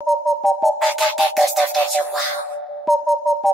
I got good stuff that you want.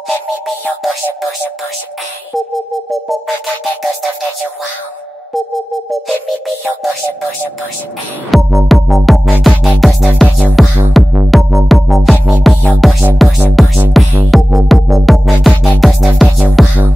Let me be your pusher, pusher, pusher, ayy. I got that good stuff that you want. Let me be your pusher, pusher, pusher, ayy. I got that good stuff that you want. Let me be your pusher, pusher, pusher, ayy. I got that good stuff that you want.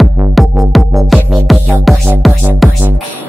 Let me be your pusher, pusher, pusher, ayy.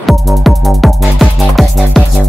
I got that good stuff that you want.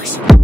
Murders